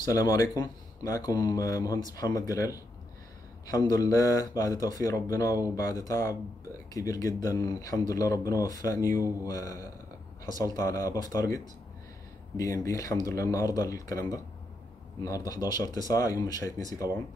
السلام عليكم. معكم مهندس محمد جلال. الحمد لله بعد توفيق ربنا وبعد تعب كبير جدا الحمد لله ربنا وفقني وحصلت على above target PMP الحمد لله النهارده الكلام ده. النهارده 11 9 يوم مش هيتنسي طبعا.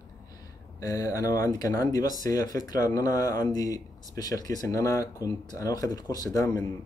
آه، أنا عندي كان عندي بس هي فكرة إن أنا عندي special case إن أنا كنت أنا واخد ال course ده من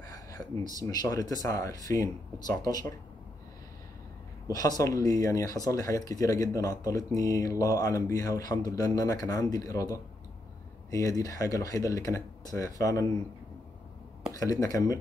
من شهر 9 2019 وحصل لي يعني حصل لي حاجات كتيرة جدا عطلتني الله أعلم بيها والحمد لله إن أنا كان عندي الإرادة. هي دي الحاجة الوحيدة اللي كانت فعلا خلتني أكمل.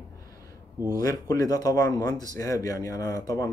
وغير كل ده طبعا مهندس إيهاب يعني أنا طبعا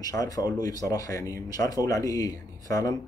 مش عارف أقول له إيه بصراحة يعني مش عارف أقول عليه إيه يعني فعلا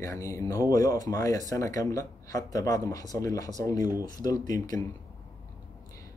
يعني إن هو يقف معايا سنة كاملة حتى بعد ما حصل لي اللي حصل لي وفضلت يمكن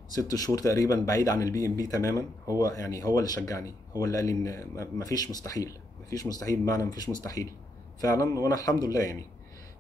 ست شهور تقريبا بعيد عن ال PMP تماما. هو يعني هو اللي شجعني. هو اللي قال لي إن مفيش مستحيل. مفيش مستحيل بمعنى مفيش مستحيل. فعلا وأنا الحمد لله يعني.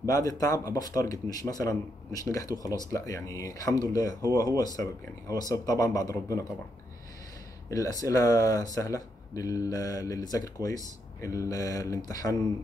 بعد التعب above target مش مثلا مش نجحت وخلاص. لا يعني الحمد لله. هو هو السبب يعني. هو السبب طبعا بعد ربنا طبعا. الأسئلة سهلة لل- للي ذاكر كويس. ال- الامتحان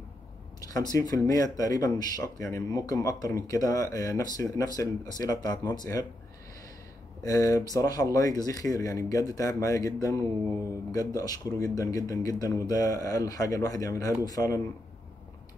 خمسين في المية تقريبا مش أكتر يعني ممكن أكتر من كده. آه، نفس نفس الأسئلة بتاعت مهندس إيهاب. آه، بصراحة الله يجزيه خير. يعني بجد تعب معايا جدا وبجد أشكره جدا جدا جدا وده أقل حاجة الواحد يعملها له. فعلا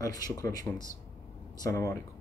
ألف شكر يا باشمهندس. السلام عليكم.